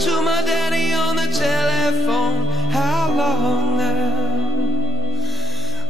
To my daddy on the telephone. How long now?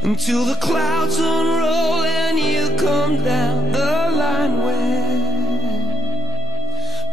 Until the clouds unroll and you come down the line where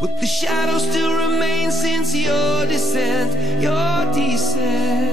but the shadow still remains since your descent your descent.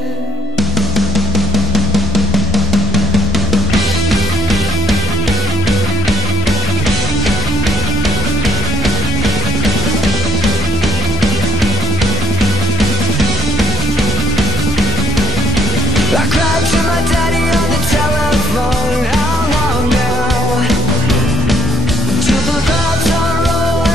I cried to my dad.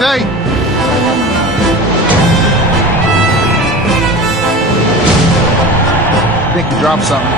day. I think you dropped something.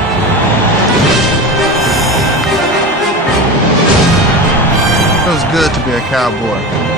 Feels good to be a cowboy.